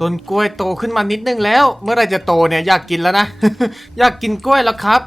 ต้นกล้วยโตขึ้นมานิดนึงแล้ว เมื่อไรจะโตเนี่ยอยากกินแล้วนะ อยากกินกล้วยแล้วครับ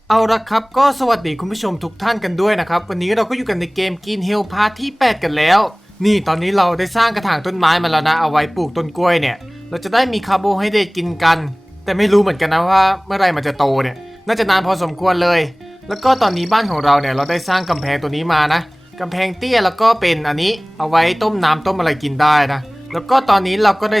เอาละครับก็สวัสดีคุณผู้ชมทุกท่านกันด้วยนะครับ วันนี้เราก็อยู่กันในเกมกินเฮลพาร์ทที่ 8 กันแล้ว นี่ตอนนี้เราได้สร้างกระถางต้นไม้มาแล้วนะ เอาไว้ปลูกต้นกล้วยเนี่ย เราจะได้มีคาร์โบไฮเดรตกินกัน แต่ไม่รู้เหมือนกันนะว่า เมื่อไรมันจะโตเนี่ย น่าจะนานพอสมควรเลย แล้วก็ตอนนี้บ้านของเราเนี่ยเราได้สร้างกำแพงตัวนี้มานะกำแพงเตี้ยแล้วก็เป็นอันนี้เอาไว้ต้มน้ำต้มอะไรกินได้นะ แล้วก็ตอนนี้เราก็ได้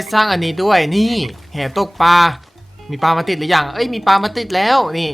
สร้างอันนี้ด้วยนี่แห่ตกปลา มีปลามาติดหรือยังเอ้ยมีปลามาติดแล้วนี่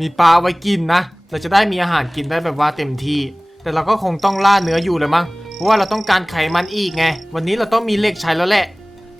มีปลาเอาไว้กินนะ เราจะได้มีอาหารกินได้แบบว่าเต็มที่ แต่เราก็คงต้องล่าเนื้ออยู่เลยมั้งเพราะว่าเราต้องการไขมันอีกไง วันนี้เราต้องมีเหล็กใช้แล้วแหละ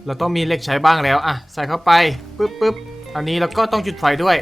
เราต้องมีเหล็กใช้บ้างแล้วอะใส่เข้าไปปึ๊บปึ๊บอันนี้เราก็ต้องจุดไฟด้วย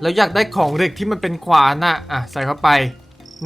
แล้วอยากได้ของเหล็กที่มันเป็นขวานน่ะอะใส่เข้าไป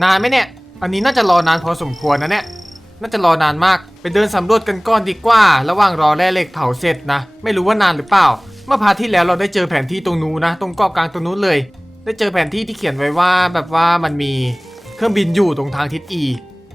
นานไหมเนี่ย อันนี้น่าจะรอนานพอสมควรนะเนี่ย น่าจะรอนานมาก ไปเดินสำรวจกันก่อนดีกว่า ระหว่างรอแร่เหล็กเผาเสร็จนะ ไม่รู้ว่านานหรือเปล่า เมื่อพาที่แล้วเราได้เจอแผนที่ตรงนู้นนะ ตรงเกาะกลางตรงนู้นเลย ได้เจอแผนที่ที่เขียนไว้ว่าแบบว่ามันมีเครื่องบินอยู่ตรงทางทิศ E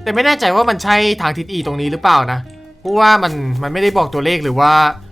แต่ไม่แน่ใจว่ามันใช่ทางทิศ E ตรงนี้หรือเปล่านะเพราะว่ามันมันไม่ได้บอกตัวเลขหรือว่า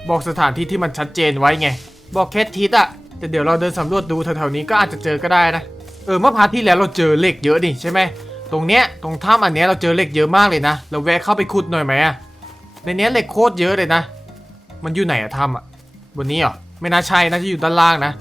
บอกสถานที่ที่มันชัดเจนไว้ไง บอกแค่ทิศอะแต่เดี๋ยวเราเดินสำรวจดูแถวๆนี้ก็อาจจะเจอก็ได้นะ เออเมื่อพาร์ทที่แล้วเราเจอเหล็กเยอะดิใช่ไหม รงเนี้ยตรงถ้ำอันเนี้ยเราเจอเหล็กเยอะมากเลยนะเราแวะเข้าไปขุดหน่อยไหมอะในเนี้ยเหล็กโคตรเยอะเลยนะ มันอยู่ไหนอะถ้ำอะบนนี้เหรอไม่น่าใช่น่าจะอยู่ด้านล่างนะ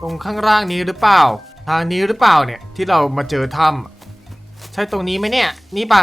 ตรงข้างล่างนี้หรือเปล่า ทางนี้หรือเปล่าเนี่ยที่เรามาเจอถ้ำใช่ตรงนี้ไหมเนี่ย นี่ปะ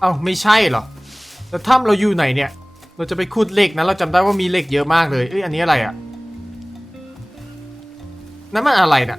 เอ้าไม่ใช่เหรอแล้วถ้ำเราอยู่ไหนเนี่ย เราจะไปขุดเหล็กนะเราจำได้ว่ามีเหล็กเยอะมากเลยเอ้ยอันนี้อะไรอะนั่นมันอะไรน่ะ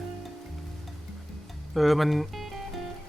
เออมัน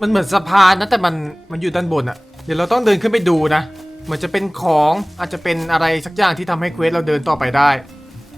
มันเหมือนสะพานนะแต่มันมันอยู่ด้านบนอะเดี๋ยวเราต้องเดินขึ้นไปดูนะเหมือนจะเป็นของอาจจะเป็นอะไรสักอย่างที่ทำให้เควสเราเดินต่อไปได้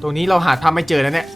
ตรงนี้เราหาถ้ำไม่เจอแล้วเนี่ย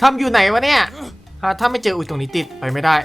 ถ้ำอยู่ไหนวะเนี่ยหาถ้ำไม่เจออุ้ยตรงนี้ติดไปไม่ได้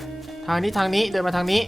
ทางนี้ทางนี้เดินมาทางนี้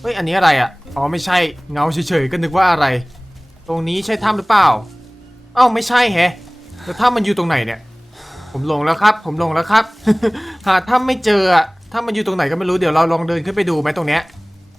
เฮ้ยอันนี้อะไรอะอ๋อไม่ใช่เงาเฉยๆก็นึกว่าอะไร ตรงนี้ใช่ถ้ำหรือเปล่าเอ้าไม่ใช่แฮะแล้วถ้ำมันอยู่ตรงไหนเนี่ย ผมลงแล้วครับ ผมลงแล้วครับ หาถ้ำไม่เจออะ ถ้ามันอยู่ตรงไหนก็ไม่รู้เดี๋ยวเราลองเดินขึ้นไปดูไหมตรงเนี้ย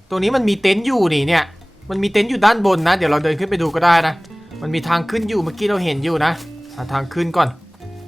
ตรงนี้มันมีเต็นท์อยู่นี่เนี่ย มันมีเต็นท์อยู่ด้านบนนะ เดี๋ยวเราเดินขึ้นไปดูก็ได้นะ มันมีทางขึ้นอยู่เมื่อกี้เราเห็นอยู่นะหาทางขึ้นก่อน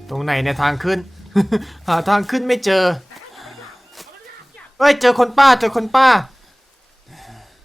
ตรงไหนเนี่ยทางขึ้น หาทางขึ้นไม่เจอเฮ้ยเจอคนป้าเจอคนป้า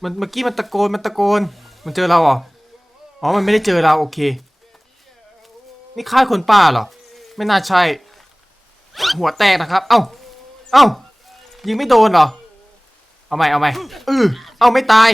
มันเมื่อกี้มันตะโกนมันตะโกน มันเจอเราเหรออ๋อมันไม่ได้เจอเราโอเค นี่ค่ายคนป้าเหรอไม่น่าใช่ หัวแตกนะครับ เอ้าเอ้า ยิงไม่โดนเหรอ เอาใหม่เอาใหม่เออเอาไม่ตาย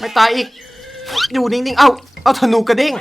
ไม่ตายอีก อยู่นิ่งๆ เอ้าเอาธนูกระเด้ง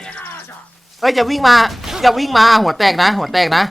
เอ้ยอย่าวิ่งมาอย่าวิ่งมาหัวแตกนะ หัวแตกนะ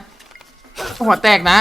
หัวแตกนะ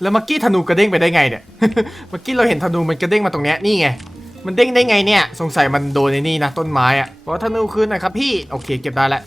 แล้วเมื่อกี้ธนูกระเด้งไปได้ไงเนี่ยเมื่อกี้เราเห็นธนูมันกระเด้งมาตรงเนี้ยนี่ไงมันเด้งได้ไงเนี่ยสงสัยมันโดนในนี่นะต้นไม้อะขอธนูคืนหน่อยครับพี่โอเคเก็บได้แล้ว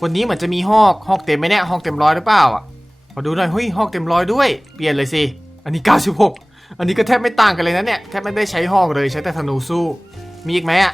คนนี้เหมือนจะมีหอกหอกเต็มไหมเนี่ยหอกเต็มร้อยหรือเปล่าอะขอดูหน่อยเฮ้ยหอกเต็มร้อยด้วย เปลี่ยนเลยสิอันนี้ 96 อันนี้ก็แทบไม่ต่างกันเลยนะเนี่ยแทบไม่ได้ใช้หอกเลยใช้แต่ธนูสู้ มีอีกไหมอะ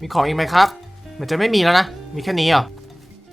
มีของอีกไหมครับมือนจะไม่มีแล้วนะ มีแค่นี้เหรอ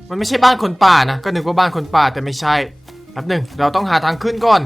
มันไม่ใช่บ้านคนป่านะ ก็นึกว่าบ้านคนป่าแต่ไม่ใช่แป๊บหนึ่งเราต้องหาทางขึ้นก่อน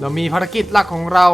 เรามีภารกิจหลักของเรา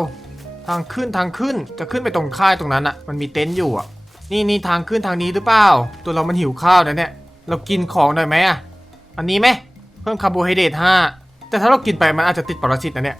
ทางขึ้นทางขึ้นจะขึ้นไปตรงค่ายตรงนั้นอะ มันมีเต็นท์อยู่อะ นี่นี่ทางขึ้นทางนี้หรือเปล่า ตัวเรามันหิวข้าวนะเนี่ย เรากินของหน่อยไหมอะ อันนี้ไหมเพิ่มคาร์โบไฮเดรต5แต่ถ้าเรากินไปมันอาจจะติดปรสิตนะเนี่ย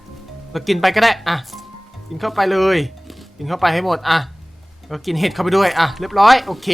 เรากินไปก็ได้ อะ กินเข้าไปเลย กินเข้าไปให้หมดอะเรากินเห็ดเข้าไปด้วยอะเรียบร้อยโอเค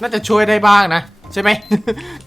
น่าจะช่วยได้บ้างนะใช่ไหม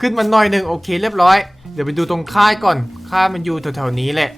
ขึ้นมาหน่อยหนึ่งโอเคเรียบร้อย เดี๋ยวไปดูตรงค่ายก่อน ค่ายมันอยู่แถวๆนี้แหละ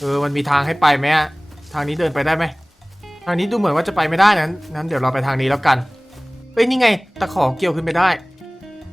เออ มันมีทางให้ไปไหมอะทางนี้เดินไปได้ไหม ทางนี้ดูเหมือนว่าจะไปไม่ได้นั้นนั้นเดี๋ยวเราไปทางนี้แล้วกัน เฮ้ยนี่ไง ตะขอเกี่ยวขึ้นไปได้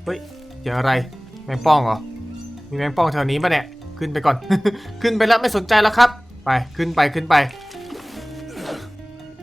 เฮ้ยเดี๋ยวอะไร แมงป้องเหรอ มีแมงป้องแถวนี้ปะเนี่ย ขึ้นไปก่อน ขึ้นไปแล้วไม่สนใจแล้วครับ ไป ขึ้นไปขึ้นไป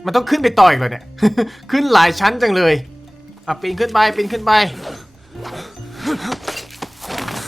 มันต้องขึ้นไปต่ออีกเลยเนี่ย ขึ้นหลายชั้นจังเลยอะปีนขึ้นไปปีนขึ้นไป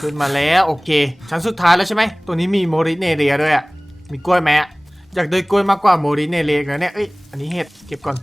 ขึ้นมาแล้วโอเค ชั้นสุดท้ายแล้วใช่ไหมตัวนี้มีโมริเนเรียด้วยอะมีกล้วยไหมอะอยากได้กล้วยมากกว่าโมริเนเรียอีกนะเนี่ยเอ้ยอันนี้เห็ดเก็บก่อน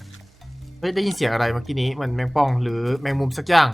เฮ้ยได้ยินเสียงอะไรเมื่อกี้นี้มันแมงป่องหรือแมงมุมสักอย่าง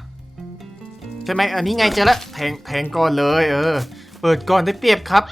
ใช่ไหมอันนี้ไงเจอแล้วแทงแทงก่อนเลยเออ เปิดก่อนได้เปรียบครับ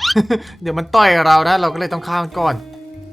เดี๋ยวมันต่อยเรานะเราก็เลยต้องข้ามก่อน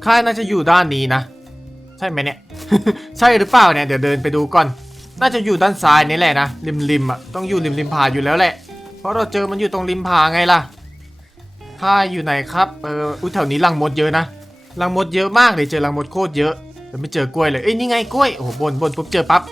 ค่ายน่าจะอยู่ด้านนี้นะ ใช่ไหมเนี่ย ใช่หรือเปล่าเนี่ยเดี๋ยวเดินไปดูก่อน น่าจะอยู่ด้านซ้ายนี่แหละนะริมริมอะต้องอยู่ริมริมผาอยู่แล้วแหละ เพราะเราเจอมันอยู่ตรงริมผาไงล่ะถ้าอยู่ไหนครับเอออุ้ยแถวนี้รังมดเยอะนะรังมดเยอะมากเลยเจอรังมดโคตรเยอะแต่ไม่เจอกล้วยเลยเอ้ยนี่ไงกล้วยโอ้โหบนบนปุ๊บเจอปั๊บ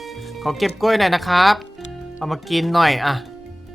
ขอเก็บกล้วยหน่อยนะครับ เอามากินหน่อยอะ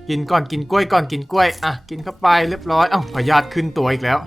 กินก่อนกินกล้วยก่อนกินกล้วยอะกินเข้าไปเรียบร้อยเอ้าพยาธิขึ้นตัวอีกแล้ว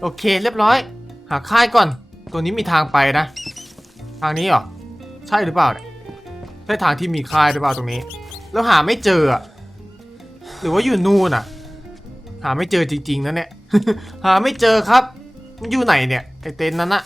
โอเคเรียบร้อย หาค่ายก่อน ตัวนี้มีทางไปนะ ทางนี้เหรอ ใช่หรือเปล่าเนี่ยใช่ทางที่มีค่ายหรือเปล่าตรงนี้ แล้วหาไม่เจออะหรือว่าอยู่นู่นอะหาไม่เจอจริง ๆนะเนี่ย หาไม่เจอครับมันอยู่ไหนเนี่ยไอเต็นท์นั้นอะ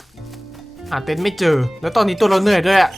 หาเต็นท์ไม่เจอ แล้วตอนนี้ตัวเราเหนื่อยด้วยอะ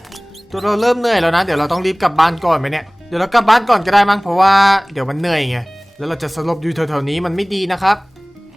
ตัวเราเริ่มเหนื่อยแล้วนะ เดี๋ยวเราต้องรีบกลับบ้านก่อนไหมเนี่ย เดี๋ยวเรากลับบ้านก่อนก็ได้มั้งเพราะว่าเดี๋ยวมันเหนื่อยไง แล้วเราจะสลบอยู่แถวๆนี้มันไม่ดีนะครับ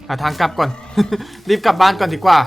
หาทางกลับก่อน รีบกลับบ้านก่อนดีกว่า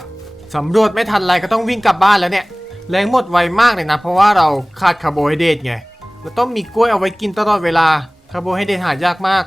สำรวจไม่ทันไรก็ต้องวิ่งกลับบ้านแล้วเนี่ย แรงหมดไวมากเลยนะ เพราะว่าเราขาดคาร์โบไฮเดรตไงเราต้องมีกล้วยเอาไว้กินตลอดเวลาคาร์โบไฮเดรตหายากมาก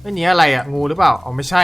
ไม่นี้อะไรอะงูหรือเปล่าอ๋อไม่ใช่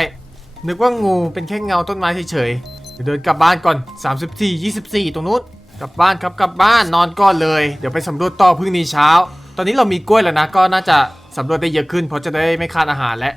นึกว่างูเป็นแค่เงาต้นไม้เฉยๆเดี๋ยวเดินกลับบ้านก่อน 34 24 ตรงนู้นกลับบ้านครับกลับบ้านนอนก่อนเลย เดี๋ยวไปสำรวจต่อพรุ่งนี้เช้า ตอนนี้เรามีกล้วยแล้วนะก็น่าจะสำรวจได้เยอะขึ้นเพราะจะได้ไม่ขาดอาหารแล้ว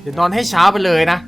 เดี๋ยวนอนให้เช้าไปเลยนะ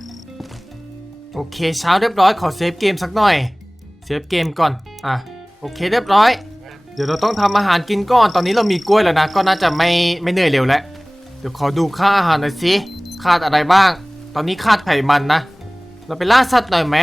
โอเคเช้าเรียบร้อยขอเซฟเกมสักหน่อยเซฟเกมก่อนอะ โอเคเรียบร้อย เดี๋ยวเราต้องทำอาหารกินก่อน ตอนนี้เรามีกล้วยแล้วนะ ก็น่าจะไม่ไม่เหนื่อยเร็วแล้ว เดี๋ยวขอดูค่าอาหารหน่อยสิขาดอะไรบ้าง ตอนนี้ขาดไขมันนะ เราไปล่าสัตว์หน่อยไหม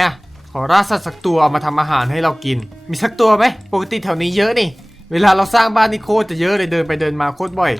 ขอล่าสัตว์สักตัวเอามาทำอาหารให้เรากิน มีสักตัวไหม ปกติแถวนี้เยอะนี่ เวลาเราสร้างบ้านนี่โคตรจะเยอะเลยเดินไปเดินมาโคตรบ่อย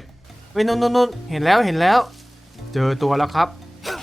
เฮ้ยนู่นนู่นเห็นแล้วเห็นแล้ว เจอตัวแล้วครับ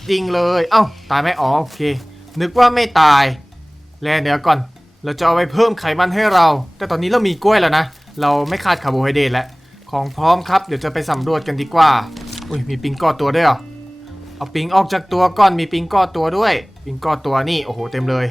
จริงเลย เอ้าตายไหมอ๋อโอเค นึกว่าไม่ตาย แล่เนื้อก่อน เราจะเอาไปเพิ่มไขมันให้เรา แต่ตอนนี้เรามีกล้วยแล้วนะ เราไม่ขาดคาร์โบไฮเดรตแล้ว ของพร้อมครับ เดี๋ยวจะไปสำรวจกันดีกว่า อุ้ยมีปิงกอตัวด้วยเหรอ เอาปิงออกจากตัวก่อน มีปิงกอตัวด้วย ปิงกอตัวนี่ โอ้โห เต็มเลย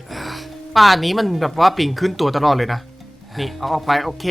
ป่านนี้มันแบบว่าปิงขึ้นตัวตลอดเลยนะ นี่ เอาออกไปโอเค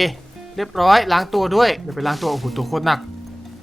เรียบร้อย ล้างตัวด้วย เดี๋ยวไปล้างตัว โอ้โห ตัวโคตรหนัก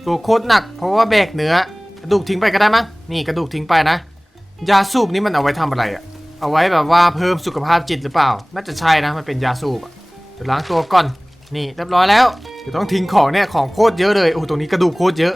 ตัวโคตรหนัก เพราะว่าแบกเนื้อ กระดูกทิ้งไปก็ได้มั้ง นี่กระดูกทิ้งไปนะ ยาสูบนี่มันเอาไว้ทำอะไรอะ เอาไว้แบบว่าเพิ่มสุขภาพจิตหรือเปล่า น่าจะใช่นะ มันเป็นยาสูบอะเดี๋ยวล้างตัวก่อน นี่เรียบร้อยแล้ว เดี๋ยวต้องทิ้งของเนี่ย ของโคตรเยอะเลย โอ้ตรงนี้กระดูกโคตรเยอะ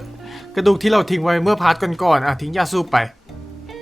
กระดูกที่เราทิ้งไว้เมื่อพาร์ทก่อนๆอะทิ้งยาสูบไป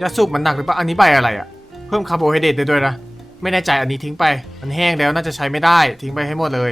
ยาสูบมันหนักหรือเปล่า อันนี้ใบอะไรอะเพิ่มคาร์โบไฮเดรตได้ด้วยนะ ไม่แน่ใจอันนี้ทิ้งไป มันแห้งแล้วน่าจะใช้ไม่ได้ ทิ้งไปให้หมดเลย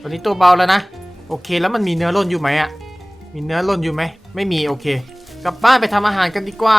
ตอนนี้ตัวเบาแล้วนะ โอเค แล้วมันมีเนื้อร่นอยู่ไหมอะมีเนื้อร่นอยู่ไหม ไม่มี โอเค กลับบ้านไปทำอาหารกันดีกว่า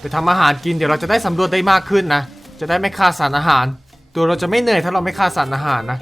ไปทำอาหารกินเดี๋ยวเราจะได้สำรวจได้มากขึ้นนะ จะได้ไม่ขาดสารอาหาร ตัวเราจะไม่เหนื่อยถ้าเราไม่ขาดสารอาหารนะ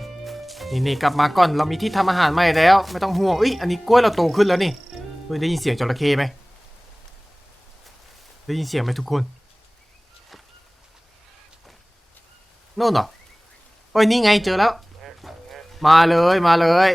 นี่นี่กลับมาก่อนเรามีที่ทำอาหารใหม่แล้ว ไม่ต้องห่วงเอ้ยอันนี้กล้วยเราโตขึ้นแล้วนี่เฮ้ยได้ยินเสียงจระเข้ไหมได้ยินเสียงไหมทุกคนโน่นเหรอโอ้ยนี่ไงเจอแล้ว มาเลยมาเลย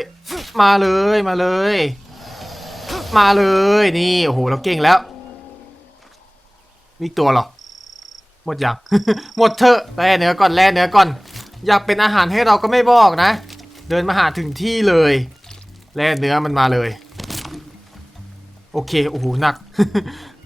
มาเลยมาเลย มาเลยนี่โอ้โหเราเก่งแล้ว มีตัวหรอ หมดยัง หมดเถอะแล่เนื้อก่อนแล่เนื้อก่อน อยากเป็นอาหารให้เราก็ไม่บอกนะ เดินมาหาถึงที่เลยแล่เนื้อมันมาเลย โอเคโอ้โหหนัก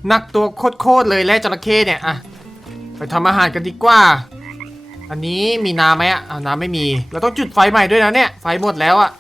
หนักตัวโคตรเลยแล่จระเข้เนี่ยอะไปทำอาหารกันดีกว่า อันนี้มีน้ำไหมอะอ่าน้ำไม่มี เราต้องจุดไฟใหม่ด้วยนะเนี่ยไฟหมดแล้วอะ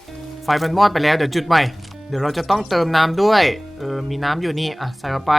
ไฟมันมอดไปแล้วเดี๋ยวจุดใหม่ เดี๋ยวเราจะต้องเติมน้ำด้วยเออมีน้ำอยู่นี่อะใส่เข้าไป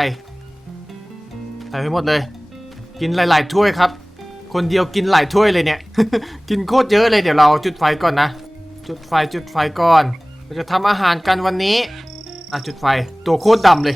ใส่ให้หมดเลย กินหลาย ๆ ถ้วยครับ คนเดียวกินหลายถ้วยเลยเนี่ย กินโคตรเยอะเลยเดี๋ยวเราจุดไฟก่อนนะ จุดไฟจุดไฟก่อน เราจะทำอาหารกันวันนี้ อะจุดไฟ ตัวโคตรดำเลย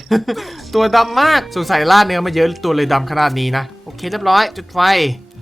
ตัวดำมาก สงสัยล่าดเนื้อมาเยอะตัวเลยดำขนาดนี้นะ โอเคเรียบร้อย จุดไฟ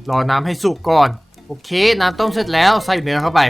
รอน้ำให้สุกก่อน โอเค น้ำต้มเสร็จแล้วใส่เนื้อเข้าไป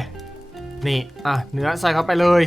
นี่ อะเนื้อใส่เข้าไปเลย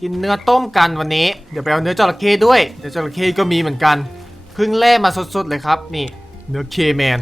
กินเนื้อต้มกันวันนี้ เดี๋ยวไปเอาเนื้อจระเข้ด้วยเนื้อจระเข้ก็มีเหมือนกัน พิ่งแล่มาสดๆเลยครับ นี่ เนื้อเคแมน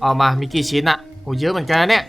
เอามามีกี่ชิ้นอะโหเยอะเหมือนกันนะเนี่ย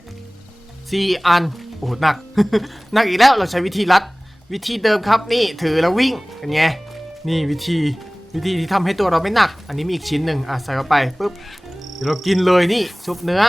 สี่อัน โอ้หนัก หนักอีกแล้วเราใช้วิธีรัด วิธีเดิมครับนี่ถือแล้ววิ่งเป็นไง นี่วิธีวิธีที่ทำให้ตัวเราไม่หนัก อันนี้มีอีกชิ้นหนึ่งอะใส่เข้าไปปุ๊บ เดี๋ยวเรากินเลยนี่ซุปเนื้อ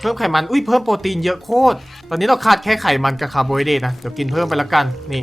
เพิ่มไขมัน อุ้ยเพิ่มโปรตีนเยอะโคตร ตอนนี้เราขาดแค่ไขมันกับคาร์โบไฮเดรตนะ เดี๋ยวกินเพิ่มไปละกัน นี่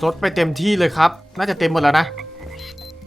ซดไปเต็มที่เลยครับ น่าจะเต็มหมดแล้วนะ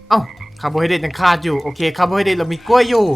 เอ้า คาร์โบไฮเดรตยังขาดอยู่ โอเคคาร์โบไฮเดรตเรามีกล้วยอยู่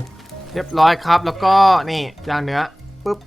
เรียบร้อยครับ แล้วก็นี่ย่างเนื้อปึ๊บ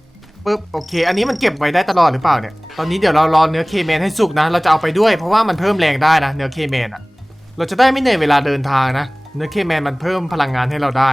ปึ๊บโอเค อันนี้มันเก็บไว้ได้ตลอดหรือเปล่าเนี่ยตอนนี้เดี๋ยวเรารอเนื้อเคแมนให้สุกนะ เราจะเอาไปด้วยเพราะว่ามันเพิ่มแรงได้นะเนื้อเคแมนอะ เราจะได้ไม่เหนื่อยเวลาเดินทางนะ เนื้อเคแมนมันเพิ่มพลังงานให้เราได้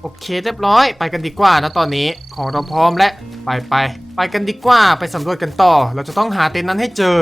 โอเคเรียบร้อยไปกันดีกว่านะตอนนี้ของเราพร้อมและไปไปไปกันดีกว่าไปสำรวจกันต่อ เราจะต้องหาเต็นท์นั้นให้เจอ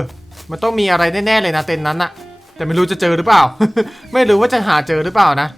มันต้องมีอะไรแน่ๆเลยนะเต็นท์นั้นอะ แต่ไม่รู้จะเจอหรือเปล่า ไม่รู้ว่าจะหาเจอหรือเปล่านะ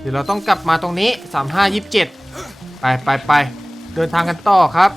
เดี๋ยวเราต้องกลับมาตรงนี้ 3527 ไปไปไปเดินทางกันต่อครับ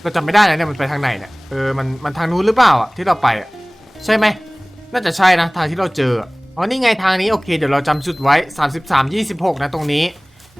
เราจำไม่ได้นะเนี่ยมันไปทางไหนเนี่ยเออมันมันทางนู้นหรือเปล่าอะที่เราไปอะใช่ไหมน่าจะใช่นะทางที่เราเจออ๋อนี่ไงทางนี้โอเคเดี๋ยวเราจำจุดไว้ 33 26 นะตรงนี้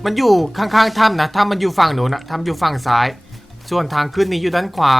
มันอยู่ข้างๆถ้ำนะถ้ำมันอยู่ฝั่งหนูนะถ้ำอยู่ฝั่งซ้าย ส่วนทางขึ้นนี่อยู่ด้านขวา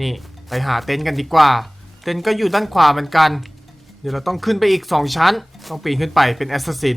นี่ไปหาเต็นท์กันดีกว่า เต็นท์ก็อยู่ด้านขวาเหมือนกัน เดี๋ยวเราต้องขึ้นไปอีก 2 ชั้น ต้องปีนขึ้นไปเป็นแอสซัสซิน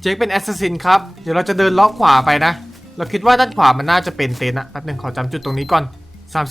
เจ๊เป็นแอสซัสซินครับ เดี๋ยวเราจะเดินเลาะขวาไปนะ เราคิดว่าด้านขวามันน่าจะเป็นเต็นท์อะแป๊บหนึงขอจำจุดตรงนี้ก่อน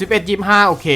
31 25 โอเค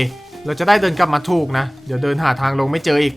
เราจะได้เดินกลับมาถูกนะ เดี๋ยวเดินหาทางลงไม่เจออีก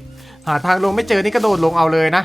หาทางลงไม่เจอนี่กระโดดลงเอาเลยนะ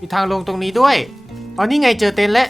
มีทางลงตรงนี้ด้วยอ๋อนี่ไงเจอเต็นท์แล้ว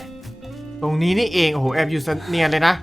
ตรงนี้นี่เอง โอ้โหแอบอยู่เนียนเลยนะ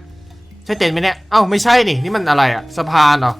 ใช่เต็นท์ไหมเนี่ย เอ้าไม่ใช่นี่ นี่มันอะไรอะสะพานเหรอ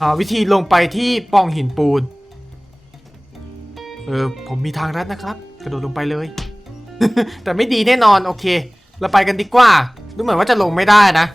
หาวิธีลงไปที่ป่องหินปูน เออ ผมมีทางลัดนะครับ กระโดดลงไปเลย แต่ไม่ดีแน่นอนโอเค เราไปกันดีกว่า ดูเหมือนว่าจะลงไม่ได้นะ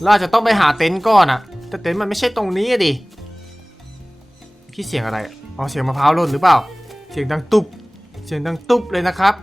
เราอาจจะต้องไปหาเต็นท์ก่อนอะแต่เต็นท์มันไม่ใช่ตรงนี้ดิพี่เสียงอะไรอะอ๋อเสียงมะพร้าวหล่นหรือเปล่า เสียงดังตุบ เสียงดังตุบเลยนะครับ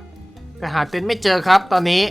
แต่หาเต็นท์ไม่เจอครับ ตอนนี้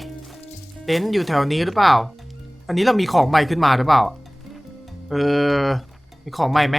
เต็นท์อยู่แถวนี้หรือเปล่า อันนี้เรามีของใหม่ขึ้นมาหรือเปล่า เออ มีของใหม่ไหม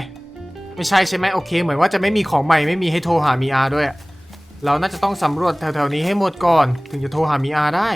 ไม่ใช่ใช่ไหมโอเค เหมือนว่าจะไม่มีของใหม่ไม่มีให้โทรหามีอาด้วย เราน่าจะต้องสำรวจแถวๆนี้ให้หมดก่อน ถึงจะโทรหามีอาได้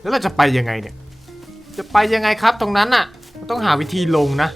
แล้วเราจะไปยังไงเนี่ย จะไปยังไงครับตรงนั้นน่ะต้องหาวิธีลงนะ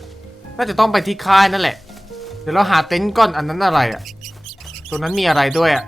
น่าจะต้องไปที่ค่ายนั่นแหละ เดี๋ยวเราหาเต็นท์ก่อนอันนั้นอะไรอะตรงนั้นมีอะไรด้วยอะ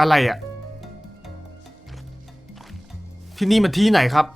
อะไรอะที่นี่มันที่ไหนครับ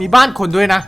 มีบ้านคนด้วยนะ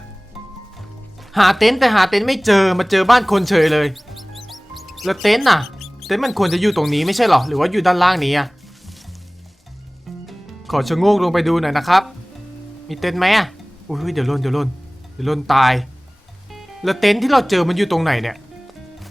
หาเต็นท์แต่หาเต็นท์ไม่เจอมาเจอบ้านคนเฉยเลย แล้วเต็นท์น่ะ เต็นท์มันควรจะอยู่ตรงนี้ไม่ใช่หรอหรือว่าอยู่ด้านล่างนี้อะขอชะโงกลงไปดูหน่อยนะครับ มีเต็นท์ไหมอะอุ้ยเดี๋ยวล่นเดี๋ยวล่นเดี๋ยวล่นตาย แล้วเต็นท์ที่เราเจอมันอยู่ตรงไหนเนี่ย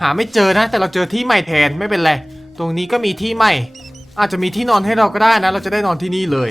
หาไม่เจอนะ แต่เราเจอที่ใหม่แทนไม่เป็นไรตรงนี้ก็มีที่ใหม่ อาจจะมีที่นอนให้เราก็ได้นะ เราจะได้นอนที่นี่เลย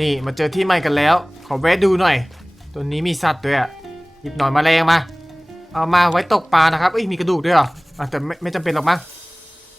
นี่มาเจอที่ใหม่กันแล้ว ขอแวะดูหน่อย ตัวนี้มีสัตว์ด้วยอะ หยิบหนอนมาแรงมา เอามาไว้ตกปลานะครับเอ้ยมีกระดูกด้วยเหรออะแต่ไม่ไม่จำเป็นหรอกมั้ง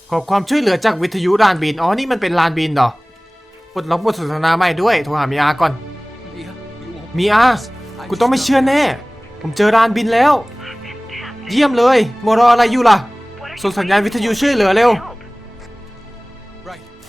ขอความช่วยเหลือจากวิทยุลานบิน อ๋อ นี่มันเป็นลานบินเหรอปลดล็อกบทสนทนาใหม่ด้วย โทรหามีอาก่อน มีอากูต้องไม่เชื่อแน่ ผมเจอลานบินแล้ว เยี่ยมเลยมัวรออะไรอยู่ล่ะ ส่งสัญญาณวิทยุช่วยเหลือเร็ว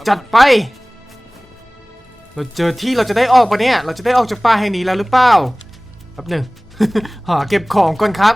จัดไป เราเจอที่เราจะได้ออกปะเนี่ย เราจะได้ออกจากป่าแห่งนี้แล้วหรือเปล่าแป๊บหนึ่ง หาเก็บของก่อนครับ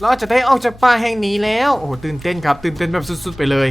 เราจะได้ออกจากป่าแห่งนี้แล้ว โอ้โหตื่นเต้นครับ ตื่นเต้นแบบสุดๆไปเลย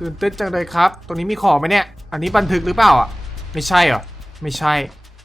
ตื่นเต้นจังเลยครับ ตรงนี้มีของไหมเนี่ย อันนี้บันทึกหรือเปล่าอะ ไม่ใช่เหรอ ไม่ใช่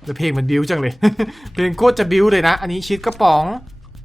แล้วเพลงมันบิ้วจังเลย เพลงโคตรจะบิ้วเลยนะ อันนี้ชิดกระป๋อง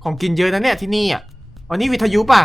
ของกินเยอะนะเนี่ยที่นี่อะอ๋อนี่วิทยุป่ะ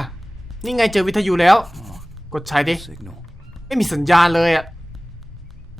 นี่ไงเจอวิทยุแล้ว กดใช้ดิ Signal. ไม่มีสัญญาณเลยอะ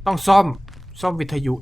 ต้องซ่อม ซ่อมวิทยุ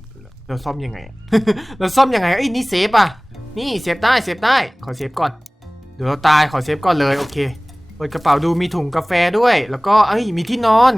เราซ่อมยังไง เราซ่อมยังไงเอ้ยนี่เซฟอะ นี่เซฟได้เซฟได้ ขอเซฟก่อน เดี๋ยวเราตายขอเซฟก่อนเลยโอเค เปิดกระเป๋าดูมีถุงกาแฟด้วย แล้วก็เอ้ยมีที่นอน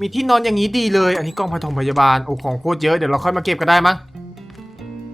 มีที่นอนอย่างนี้ดีเลย อันนี้กล้องพยงพยาบาล โอ้ของโคตรเยอะ เดี๋ยวเราค่อยมาเก็บกันได้มั้ง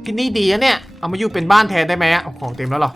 ที่นี่ดีนะเนี่ย เอามาอยู่เป็นบ้านแทนได้ไหมอะของเต็มแล้วหรอ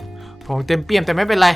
ของเต็มเปี่ยมแต่ไม่เป็นไร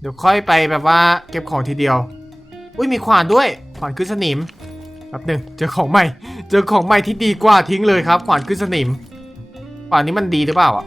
เดี๋ยวค่อยไปแบบว่าเก็บของทีเดียว อุ้ยมีขวานด้วย ขวานขึ้นสนิม แป๊บหนึ่งเจอของใหม่ เจอของใหม่ที่ดีกว่าทิ้งเลยครับ ขวานขึ้นสนิมขวานนี้มันดีหรือเปล่าอะ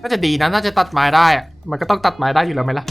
น่าจะดีนะน่าจะตัดไม้ได้อะมันก็ต้องตัดไม้ได้อยู่แล้วไหมล่ะ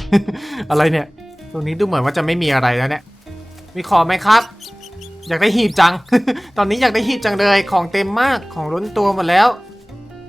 อะไรเนี่ย ตรงนี้ดูเหมือนว่าจะไม่มีอะไรแล้วเนี่ย มีของไหมครับ อยากได้หีบจัง ตอนนี้อยากได้หีบจังเลย ของเต็มมาก ของล้นตัวหมดแล้ว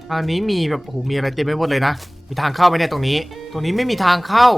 ทางนี้มีแบบโอ้โห มีอะไรเต็มไปหมดเลยนะ มีทางเข้าไหมเนี่ยตรงนี้ ตรงนี้ไม่มีทางเข้า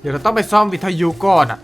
เดี๋ยวเราต้องไปซ่อมวิทยุก่อนอะ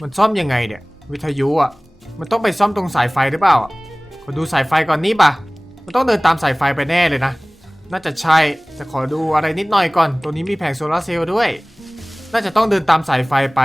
มันซ่อมยังไงเนี่ย วิทยุอะ มันต้องไปซ่อมตรงสายไฟหรือเปล่าขอดูสายไฟก่อนนี่ปะมันต้องเดินตามสายไฟไปแน่เลยนะ น่าจะใช่ แต่ขอดูอะไรนิดหน่อยก่อน ตรงนี้มีแผงโซลาร์เซลล์ด้วย น่าจะต้องเดินตามสายไฟไป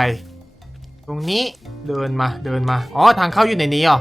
ตรงนี้เดินมา เดินมา อ๋อ ทางเข้าอยู่ในนี้เหรอ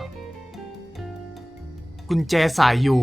กุญแจสายอยู่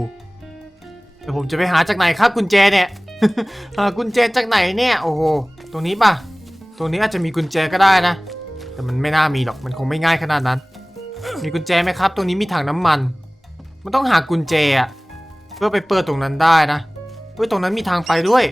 เดี๋ยวผมจะไปหาจากไหนครับกุญแจเนี่ยหากุญแจจากไหนเนี่ย โอ้โห ตรงนี้ปะตรงนี้อาจจะมีกุญแจก็ได้นะ แต่มันไม่น่ามีหรอก มันคงไม่ง่ายขนาดนั้น มีกุญแจไหมครับ ตรงนี้มีถังน้ำมัน มันต้องหากุญแจอะเพื่อไปเปิดตรงนั้นได้นะเฮ้ยตรงนั้นมีทางไปด้วย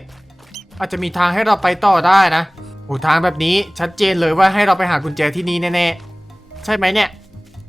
อาจจะมีทางให้เราไปต่อได้นะโอ้ทางแบบนี้ชัดเจนเลยว่าให้เราไปหากุญแจที่นี่แน่ๆใช่ไหมเนี่ย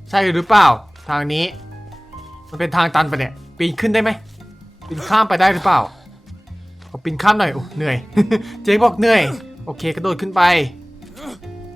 ใช่หรือเปล่า ทางนี้ มันเป็นทางตันปะเนี่ยปีนขึ้นได้ไหมปีนข้ามไปได้หรือเปล่าขอปีนข้ามหน่อยโอ้เหนื่อย เจ๊บอกเหนื่อย โอเคกระโดดขึ้นไป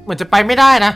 เหมือนจะไปไม่ได้นะ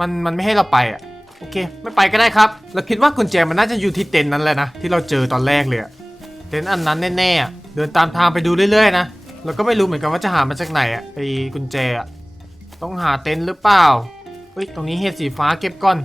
มันมันไม่ให้เราไปอะ โอเค ไม่ไปก็ได้ครับเราคิดว่ากุญแจมันน่าจะอยู่ที่เต็นท์นั้นแหละนะที่เราเจอตอนแรกเลยอะเต็นท์อันนั้นแน่ๆเดินตามทางไปดูเรื่อยๆนะเราก็ไม่รู้เหมือนกันว่าจะหามาจากไหนอะไอ้กุญแจอะต้องหาเต็นท์หรือเปล่าเฮ้ยตรงนี้เห็ดสีฟ้าเก็บก่อน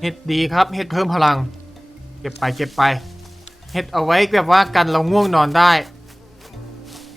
เห็ดดีครับเห็ดเพิ่มพลัง เก็บไปเก็บไปเห็ดเอาไว้แบบว่ากันเราง่วงนอนได้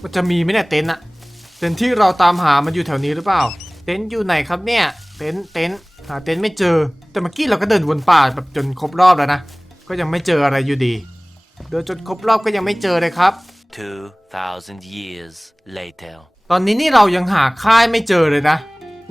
มันจะมีไหมเนี่ยเต็นท์อะเต็นท์ที่เราตามหามันอยู่แถวนี้หรือเปล่า เต็นท์อยู่ไหนครับเนี่ย เต็นท์เต็นท์หาเต็นท์ไม่เจอ แต่เมื่อกี้เราก็เดินวนป่าแบบจนครบรอบแล้วนะ ก็ยังไม่เจออะไรอยู่ดี เดินจนครบรอบก็ยังไม่เจอเลยครับ 2,000 years later. ตอนนี้นี่เรายังหาค่ายไม่เจอเลยนะ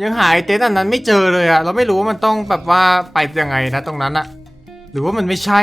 ยังหาไอเต็นท์อันนั้นไม่เจอเลยอะเราไม่รู้ว่ามันต้องแบบว่าไปยังไงนะตรงนั้นอะหรือว่ามันไม่ใช่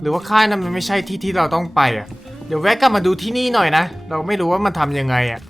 หรือว่าค่ายนั้นมันไม่ใช่ที่ที่เราต้องไปอะเดี๋ยวแวะกลับมาดูที่นี่หน่อยนะ เราไม่รู้ว่ามันทำยังไงอะ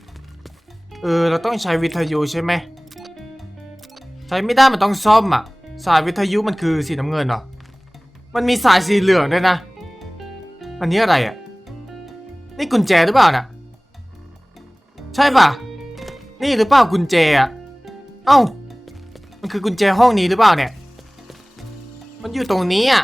เออ เราต้องใช้วิทยุใช่ไหม ใช้ไม่ได้มันต้องซ่อมอะ สายวิทยุมันคือสีน้ำเงินเหรอ มันมีสายสีเหลืองด้วยนะ อันนี้อะไรอะนี่กุญแจหรือเปล่าน่ะ ใช่ป่ะ นี่หรือเปล่ากุญแจอะ เอ้า มันคือกุญแจห้องนี้หรือเปล่าเนี่ย มันอยู่ตรงนี้อะ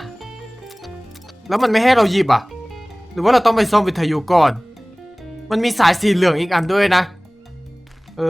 แล้วมันไม่ให้เราหยิบอะ หรือว่าเราต้องไปซ่อมวิทยุก่อน มันมีสายสีเหลืองอีกอันด้วยนะ เอ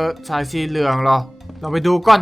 อสายสีเหลืองเหรอ เราไปดูก่อน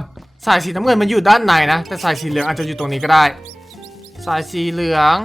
สายสีน้ำเงินมันอยู่ด้านในนะ แต่สายสีเหลืองอาจจะอยู่ตรงนี้ก็ได้ สายสีเหลือง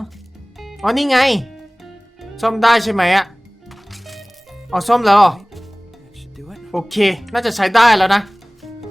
อ๋อ นี่ไง ซ่อมได้ใช่ไหมอะอ๋อ ซ่อมแล้วเหรอโอเค น่าจะใช้ได้แล้วนะ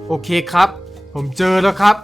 โอเคครับ ผมเจอแล้วครับ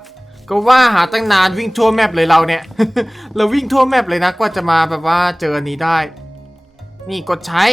ก็ว่าหาตั้งนานวิ่งทั่วแมปเลยเราเนี่ย เราวิ่งทั่วแมปเลยนะ กว่าจะมาแบบว่าเจออันนี้ได้ นี่กดใช้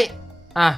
อะ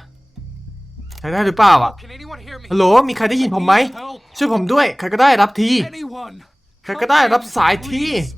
ใช้ได้หรือเปล่าอะ Can anyone hear me? ฮัลโหลมีใครได้ยินผมไหม Help! ช่วยผมด้วย ใครก็ได้รับที Anyone! ใครก็ได้รับสายที Please.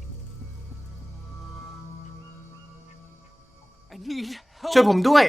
I need help. ช่วยผมด้วย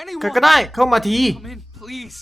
Anyone! ใครก็ได้เข้ามาที Come in, please.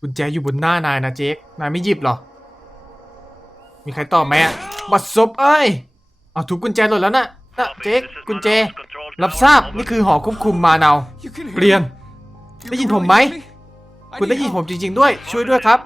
กุญแจอยู่บนหน้านายนะเจ๊กนายไม่หยิบเหรอ มีใครตอบไหมอะบัดซบเอ้ยเอาถูกกุญแจหล่นแล้วนะน่ะเจ๊กกุญแจ รับทราบนี่คือหอควบคุมมาเนา You can hear เปลี่ยน me? You ได้ยิน can ผม really ไหม hear me? I คุณได้ need ยิน help. ผมจริง ๆ ด้วย ช่วยด้วยครับ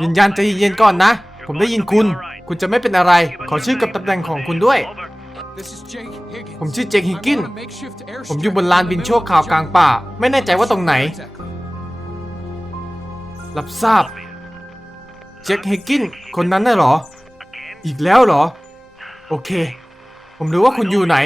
ยืนยันใจเย็นๆก่อนนะ ผมได้ยินคุณ คุณจะไม่เป็นอะไร ขอชื่อกับตำแหน่งของคุณด้วย This is Jake Higgins. ผมชื่อเจคฮิกกิน I'm on a makeshift airstrip ผมอยู่บนลานบินชั่วคราวกลางป่า ไม่แน่ใจว่าตรงไหน Exactly. รับทราบ เจ็คเฮกกิน คนนั้นน่ะเหรอ อีกแล้วเหรอ โอเค ผมรู้ว่าคุณอยู่ไหน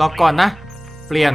รอก่อนนะ เปลี่ยน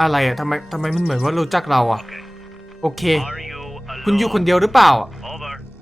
อะไรอะทำไมทำไมมันเหมือนว่ารู้จักเราอะ โอเค คุณอยู่คนเดียวหรือเปล่าอะ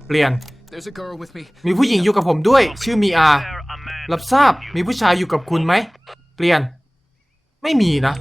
เปลี่ยน There's a girl with me. มีผู้หญิงอยู่กับผมด้วย ชื่อมีอารับทราบ มีผู้ชายอยู่กับคุณไหม เปลี่ยน ไม่มีนะ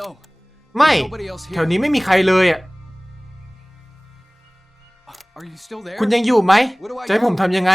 No. ไม่ Nobody else แถ here. วนี้ไม่มีใครเลยอะ Are you still there? คุณยังอยู่ไหม จะให้ผมทำยังไง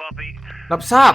Copy. รับทราบ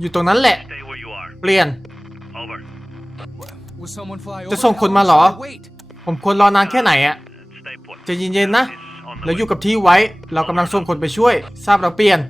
อยู่ตรงนั้นแหละ Stay where you are. เปลี่ยน จะ over? ส่งคนมาเหรอ How long should I wait? ผมควรรอนานแค่ไหนอะ Stay put. ใจะเย็นๆนะ Is on the แล้วอยู่ way. กับที่ไว้ เรากำลังส่งคนไปช่วย ทราบเราเปลี่ยน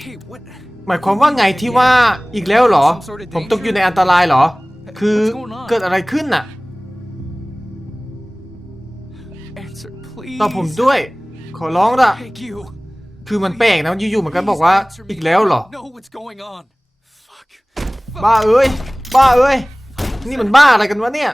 Hey, what? หมายความว่าไงที่ว่าอีกแล้วเหรอ ผมตกอยู่ในอันตรายเหรอ คือเกิดอะไรขึ้นน่ะ Answer, please. ตอบผมด้วย ขอร้องละ Thank you. คือมันแปลกนะอยู่ๆมันก็บอกว่า Please answer me. อีกแล้วเหรอ Know what's going on. Fuck. บ้าเอ้ย บ้าเอ้ย นี่มันบ้าอะไรกันวะเนี่ย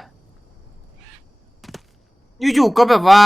อยู่ๆก็แบบว่า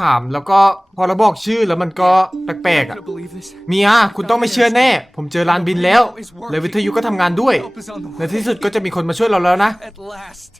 ถามแล้วก็พอเราบอกชื่อแล้วมันก็แปลกๆ I'm อะ gonna believe this. เมียคุณต้องไม่เชื่อแน่ ผมเจอลานบินแล้วเลยวิทยุก็ทำงานด้วย Help is on the ใน way. ที่สุดก็จะมีคนมาช่วยเราแล้วนะ At last.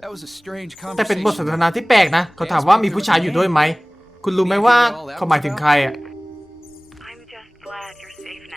That was a strange แต่เป็นบทสนท conversation. นาที่แปลกนะ เขาถามว่ามีผู้ชายอยู่ด้วยไหม คุณรู้ไหมว่าเขาหมายถึงใครอะ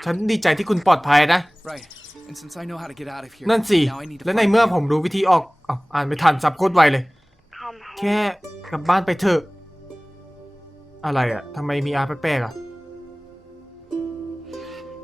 ฉันดีใจที่คุณปลอดภัยนะ Right. And since I know how to get out of here, นั่นสิ now I need to และใน find เมื่อ him. ผมรู้วิธีออกอ้าวอ่านไม่ทันสับโคตรไวเลย Come home. แค่กลับบ้านไปเถอะ อะไรอะทำไมมีอาแปลกๆอะ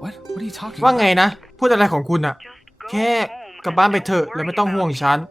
What? What are you talking ว่า about? ไงนะ พูดอะไรของคุณอะ Just go แค่ home กลับ and บ้านไป don't เถอะ worry แล้วไม่ต้องห่วง about ฉัน it.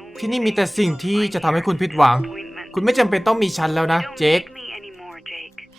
Only ที่นี่มี thing แต่สิ่งที่จะทำให้คุณผิดหวัง disappointment. คุณไม่จำเป็นต้องมีฉันแล้วนะ Don't เจค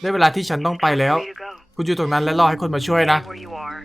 ได้เวลาที่ฉันต้องไปแล้ว Way to go. คุณอยู่ตรงนั้นและรอให้คนมาช่วยนะ Stay where you are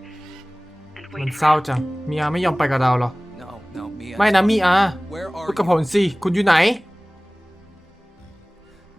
and มัน wait เศร้า for จัง มีอาไม่ยอมไปกับเราหรอ No, no, Mia. ไม่นะมีอา Where พูด are กับ you? ผมสิ คุณอยู่ไหน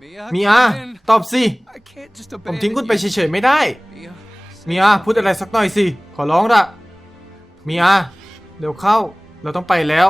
Mia, มีอา come in. ตอบสิ I can't just ผมทิ้ง abandon คุณไป you. เฉยๆไม่ได้ Mia, มีอาพูดอะไรสักหน่อยสิ ขอร้องละมีอาเดี๋ยวเข้า เราต้องไปแล้ว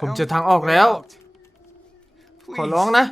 ผม found เจอทางออกแล้ว a way out. ขอร้องนะ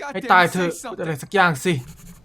God ให้ damn ตาย it, เถอะ say พูดอะไร something. สักอย่างสิ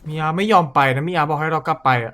มีอาไม่ยอมไปนะมีอาบอกให้เรากลับไปอะ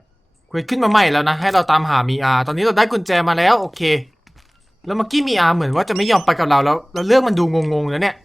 คุยขึ้นมาใหม่แล้วนะ ให้เราตามหามีอา ตอนนี้เราได้กุญแจมาแล้ว โอเค แล้วเมื่อกี้มีอาเหมือนว่าจะไม่ยอมไปกับเราแล้วแล้วเรื่องมันดูงงๆแล้วเนี่ย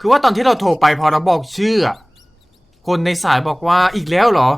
คือว่าตอนที่เราโทรไปพอเราบอกชื่ออะคนในสายบอกว่าอีกแล้วเหรอ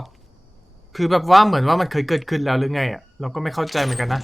คือแบบว่าเหมือนว่ามันเคยเกิดขึ้นแล้วหรือไงอะเราก็ไม่เข้าใจเหมือนกันนะ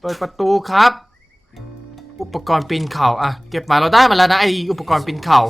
เปิดประตูครับ อุปกรณ์ปีนเขาอะเก็บมาเราได้มาแล้วนะไออุปกรณ์ปีนเขา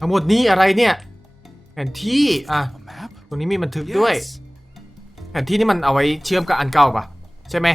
ทั้งหมดนี้อะไรเนี่ยแผนที่อะ A map? ตรงนี้มีบันทึกด้วย Yes. แผนที่นี่มันเอาไว้เชื่อมกับอันเก่าปะใช่ไหม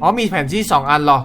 อ๋อมีแผนที่สองอันเหรอ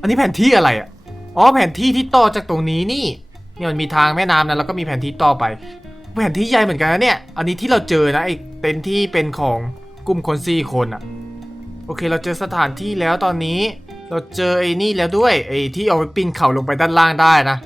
อันนี้แผนที่อะไรอะอ๋อแผนที่ที่ต่อจากตรงนี้นี่เนี่ยมันมีทางแม่น้ำนะแล้วก็มีแผนที่ต่อไป แผนที่ใหญ่เหมือนกันนะเนี่ย อันนี้ที่เราเจอนะไอ้เต็นท์ที่เป็นของกลุ่มคนสี่คนอะ โอเคเราเจอสถานที่แล้วตอนนี้ เราเจอไอ้นี่แล้วด้วยไอ้ที่เอาไว้ปีนเขาลงไปด้านล่างได้นะ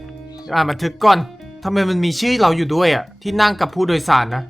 อ่านบันทึกก่อนทำไมมันมีชื่อเราอยู่ด้วยอะที่นั่งกับผู้โดยสารนะ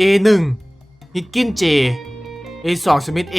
A1 ฮิกกิน J A2 สมิธ A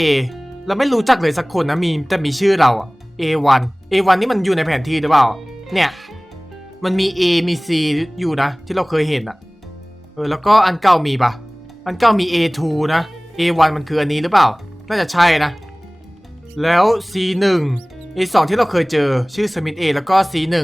เราไม่รู้จักเลยสักคนนะมีแต่มีชื่อเราอะ A1 A1 นี่มันอยู่ในแผนที่หรือเปล่า เนี่ย มันมี A มี C อยู่นะ ที่เราเคยเห็นอะเออแล้วก็อันเก่ามีปะอันเก่ามี A2 นะ A1 มันคืออันนี้หรือเปล่า น่าจะใช่นะ แล้ว C1 A2 ที่เราเคยเจอชื่อสมิธ A แล้วก็ C1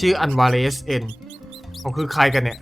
ชื่ออันวาเลส N เขาคือใครกันเนี่ย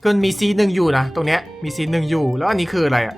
คือมันมี C1 อยู่นะ ตรงเนี้ยมี C1 อยู่ แล้วอันนี้คืออะไรอะ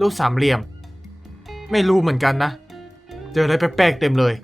รูปสามเหลี่ยม ไม่รู้เหมือนกันนะ เจออะไรแปลกๆเต็มเลย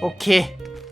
โอเค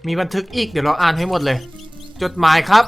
มีบันทึกอีกเดี๋ยวเราอ่านให้หมดเลย จดหมายครับ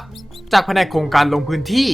จากแผนกโครงการลงพื้นที่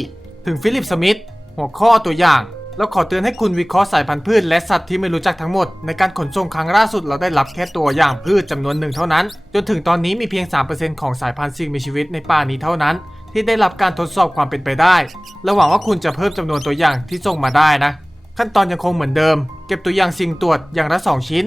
ถึงฟิลิปสมิธหัวข้อตัวอย่าง แล้วขอเตือนให้คุณวิเคราะห์สายพันธุ์พืชและสัตว์ที่ไม่รู้จักทั้งหมด ในการขนส่งครั้งล่าสุดเราได้รับแค่ตัวอย่างพืชจำนวนหนึ่งเท่านั้น จนถึงตอนนี้มีเพียง 3%ของสายพันธุ์สิ่งมีชีวิตในป่านี้เท่านั้น ที่ได้รับการทดสอบความเป็นไปได้และหวังว่าคุณจะเพิ่มจำนวนตัวอย่างที่ส่งมาได้นะ ขั้นตอนยังคงเหมือนเดิม เก็บตัวอย่างสิ่งตรวจอย่างละ 2 ชิ้น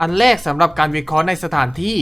อันแรกสำหรับการวิเคราะห์ในสถานที่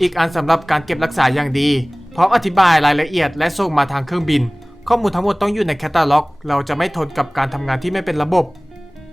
อีกอันสำหรับการเก็บรักษาอย่างดี พร้อมอธิบายรายละเอียดและส่งมาทางเครื่องบิน ข้อมูลทั้งหมดต้องอยู่ในแคตตาล็อก เราจะไม่ทนกับการทำงานที่ไม่เป็นระบบ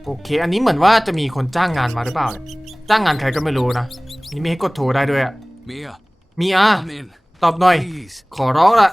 โอเค อันนี้เหมือนว่าจะมีคนจ้างงานมาหรือเปล่าเนี่ยจ้างงานใครก็ไม่รู้นะ นี่มีให้กดโทรได้ด้วยอะ Mia, มีอะ come in. ตอบหน่อย Please. ขอร้องละ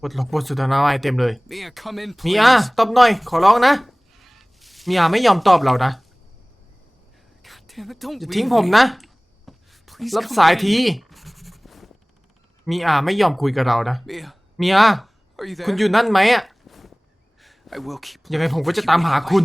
บทลบบทสนทนาใหม่เต็มเลย Mia, come in, มี please. อะตอบหน่อย ขอร้องนะมีอะไม่ยอมตอบเรานะ God damn it, don't อย่า leave ทิ้งผม me. นะ Please รับ come สาย in. ทีมีอาไม่ยอมคุยกับเรานะ Mia, มีอา are you there? คุณอยู่นั่นไหมอะ I will keep ยังไง looking ผมก็ for จะ you ตามหา anyway. คุณ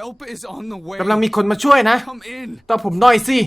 Help is on the way. กำลังมีคนมาช่วยนะ Come in, ตอบผมหน่อยสิ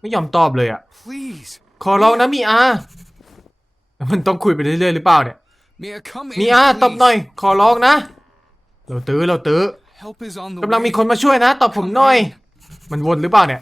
ไม่ยอมตอบเลยอะ please. ขอร้องนะมีอา มันต้องคุยไปเรื่อยๆหรือเปล่าเนี่ย Mia, come in. มีอา please. ตอบหน่อย ขอร้องนะ เราตื้อเราตื้อ Help is on the กำลังมี way. คนมาช่วยนะ ตอบผมหน่อย มันวนหรือเปล่าเนี่ย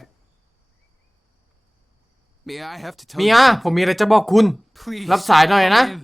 Mia, I have to tell มี you อา something. ผมมีอะไรจะบอกคุณ Please. รับสายหน่อยนะ come in.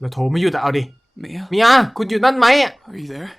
เราโทรไม่อยู่แต่เอาดิ Mia, มีอาคุณอยู่นั่นไหมอะ are you there?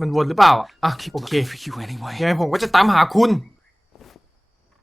มันวนหรือเปล่าอะอะ Keep โอเค looking for you anyway. ยังไงผมก็จะตามหาคุณ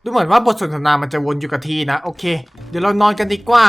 ดูเหมือนว่าบทสนทนามันจะวนอยู่กับทีนะ โอเค เดี๋ยวเรานอนกันดีกว่า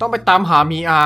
ต้องไปตามหามีอา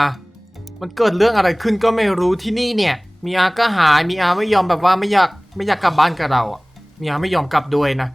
มันเกิดเรื่องอะไรขึ้นก็ไม่รู้ที่นี่เนี่ย มีอาก็หายมีอาไม่ยอมแบบว่าไม่อยากไม่อยากกลับบ้านกับเราอะมีอาไม่ยอมกลับด้วยนะ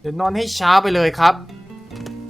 เดี๋ยวนอนให้เช้าไปเลยครับ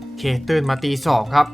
โอเคตื่นมาตีสองครับ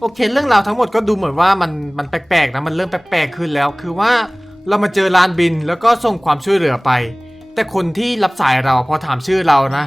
โอเค เรื่องราวทั้งหมดก็ดูเหมือนว่ามันมันแปลกๆนะมันเริ่มแปลกๆขึ้นแล้ว คือว่าเรามาเจอลานบินแล้วก็ส่งความช่วยเหลือไป แต่คนที่รับสายเราพอถามชื่อเรานะ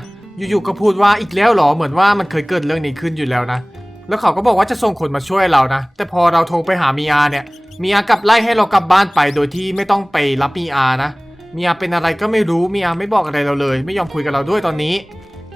อยู่ๆก็พูดว่าอีกแล้วหรอเหมือนว่ามันเคยเกิดเรื่องนี้ขึ้นอยู่แล้วนะ แล้วเขาก็บอกว่าจะส่งคนมาช่วยเรานะ แต่พอเราโทรไปหามีอาเนี่ยมีอากลับไล่ให้เรากลับบ้านไปโดยที่ไม่ต้องไปรับมีอานะ มีอาเป็นอะไรก็ไม่รู้มีอาไม่บอกอะไรเราเลย ไม่ยอมคุยกับเราด้วยตอนนี้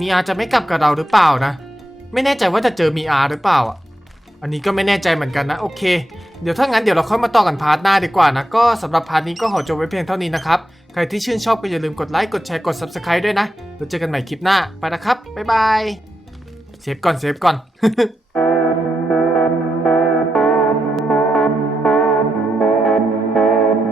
มีอาจะไม่กลับกับเราหรือเปล่านะ ไม่แน่ใจว่าจะเจอมีอาหรือเปล่าอะอันนี้ก็ไม่แน่ใจเหมือนกันนะโอเค เดี๋ยวถ้างั้นเดี๋ยวเราค่อยมาต่อกันพาร์ทหน้าดีกว่านะ ก็สำหรับพาร์ทนี้ก็ขอจบไว้เพียงเท่านี้นะครับ ใครที่ชื่นชอบก็อย่าลืมกดไลค์กดแชร์กด Subscribe ด้วยนะแล้วเจอกันใหม่คลิปหน้าไปนะครับบ๊ายบายเซฟก่อนเซฟก่อน